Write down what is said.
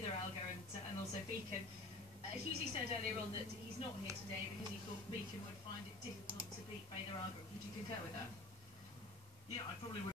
Beatheralga and, and also Beacon. Uh, Husey said earlier on that he's not here today because he thought Beacon would find it difficult to beat Beatheralga. Would you concur with that?